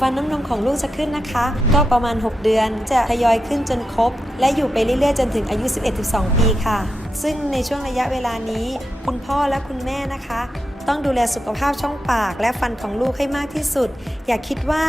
ฟันน้ำนมของลูกจะขึ้นนะคะ ก็ประมาณ 6 เดือนจะทยอยขึ้นจนครบ และอยู่ไปเรื่อยๆ จนถึงอายุ 11-12 ปีค่ะ ซึ่งในช่วงระยะเวลานี้ คุณพ่อและคุณแม่นะคะ ต้องดูแลสุขภาพช่องปากและฟันของลูกให้มากที่สุด อย่าคิดว่า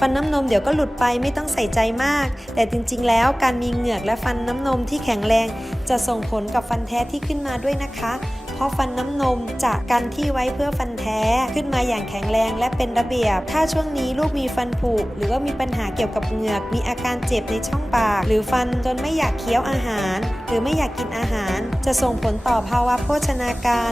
ฟันน้ำนมเดี๋ยวก็หลุดไปไม่ต้องใส่ใจมาก แต่จริงๆ แล้วการมีเหงือกและฟันน้ำนมที่แข็งแรง จะส่งผลกับฟันแท้ที่ขึ้นมาด้วยนะคะ เพราะฟันน้ำนมจะกันที่ไว้เพื่อฟันแท้ขึ้นมาอย่างแข็งแรงและเป็นระเบียบ ถ้าช่วงนี้ลูกมีฟันผุหรือว่ามีปัญหาเกี่ยวกับเหงือก มีอาการเจ็บในช่องปาก หรือฟันจนไม่อยากเคี้ยวอาหาร หรือไม่อยากกินอาหารจะส่งผลต่อภาวะโภชนาการ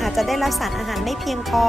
อาจจะได้รับสารอาหารไม่เพียงพอ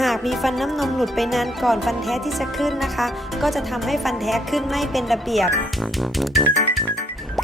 หากมีฟันน้ำนมหลุดไปนานก่อนฟันแท้ที่จะขึ้นนะคะ ก็จะทำให้ฟันแท้ขึ้นไม่เป็นระเบียบ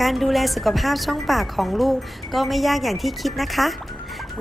การดูแลสุขภาพช่องปากของลูกก็ไม่ยากอย่างที่คิดนะคะ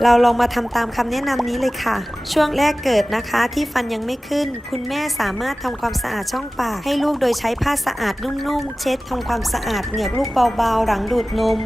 เราลองมาทำตามคำแนะนำนี้เลยค่ะ ช่วงแรกเกิดนะคะที่ฟันยังไม่ขึ้น คุณแม่สามารถทำความสะอาดช่องปาก ให้ลูกโดยใช้ผ้าสะอาดนุ่มๆ เช็ดทำความสะอาดเหงือกลูกเบาๆ หลังดูดนม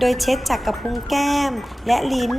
โดยเช็ดจากกระพุ้งแก้มและลิ้น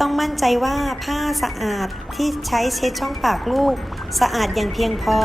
ต้องมั่นใจว่าผ้าสะอาดที่ใช้เช็ดช่องปากลูก สะอาดอย่างเพียงพอ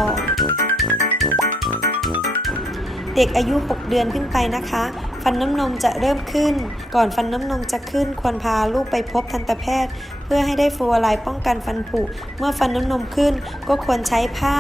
เด็กอายุ 6 เดือนขึ้นไปนะคะ ฟันน้ำนมจะเริ่มขึ้น ก่อนฟันน้ำนมจะขึ้น ควรพาลูกไปพบทันตแพทย์ เพื่อให้ได้ฟลูออไรด์ป้องกันฟันผุ เมื่อฟันน้ำนมขึ้น ก็ควรใช้ผ้า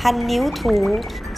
พันนิ้วถู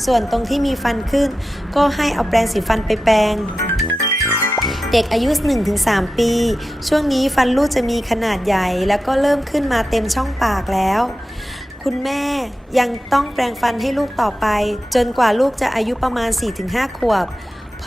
ส่วนตรงที่มีฟันขึ้น ก็ให้เอาแปรงสีฟันไปแปรงเด็กอายุ 1-3 ปี ช่วงนี้ฟันลูกจะมีขนาดใหญ่ แล้วก็เริ่มขึ้นมาเต็มช่องปากแล้ว คุณแม่ยังต้องแปรงฟันให้ลูกต่อไป จนกว่าลูกจะอายุประมาณ 4-5 ขวบ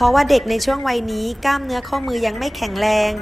เพราะว่าเด็กในช่วงวัยนี้กล้ามเนื้อข้อมือยังไม่แข็งแรง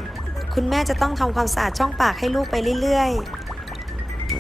คุณแม่จะต้องทำความสะอาดช่องปากให้ลูกไปเรื่อย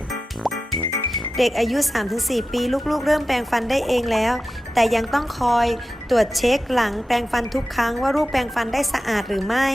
ๆ เด็กอายุ 3-4 ปีลูกๆ เริ่มแปรงฟันได้เองแล้ว แต่ยังต้องคอยตรวจเช็คหลังแปรงฟันทุกครั้งว่าลูกแปรงฟันได้สะอาดหรือไม่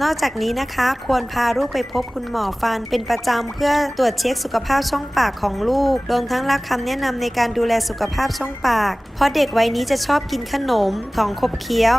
นอกจากนี้นะคะ ควรพาลูกไปพบคุณหมอฟันเป็นประจำเพื่อตรวจเช็คสุขภาพช่องปากของลูก รวมทั้งรับคำแนะนำในการดูแลสุขภาพช่องปาก เพราะเด็กวัยนี้จะชอบกินขนมของขบเคี้ยว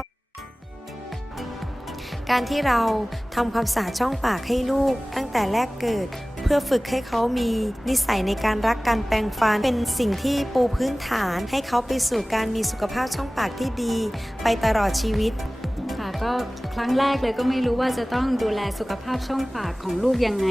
การที่เราทำความสะอาดช่องปากให้ลูกตั้งแต่แรกเกิด เพื่อฝึกให้เขามีนิสัยในการรักการแปรงฟัน เป็นสิ่งที่ปูพื้นฐานให้เขาไปสู่การมีสุขภาพช่องปากที่ดี ไปตลอดชีวิต ค่ะ ก็ครั้งแรกเลยก็ไม่รู้ว่าจะต้องดูแลสุขภาพช่องปากของลูกยังไง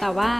แต่ว่า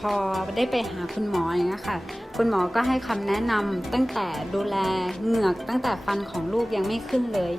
พอได้ไปหาคุณหมออย่างเงี้ยค่ะ คุณหมอก็ให้คำแนะนำตั้งแต่ดูแลเหงือกตั้งแต่ฟันของลูกยังไม่ขึ้นเลย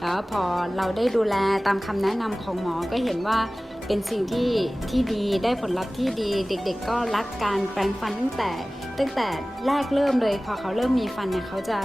แล้วพอเราได้ดูแลตามคำแนะนำของหมอก็เห็นว่า เป็นสิ่งที่ที่ดีได้ผลลัพธ์ที่ดี เด็ก ๆ ก็รักการแปรงฟันตั้งแต่ ตั้งแต่แรกเริ่มเลย พอเขาเริ่มมีฟันเนี่ยเขาจะ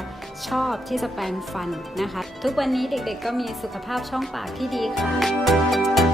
ชอบที่จะแปรงฟันนะคะ ทุกวันนี้เด็กๆก็มีสุขภาพช่องปากที่ดีค่ะ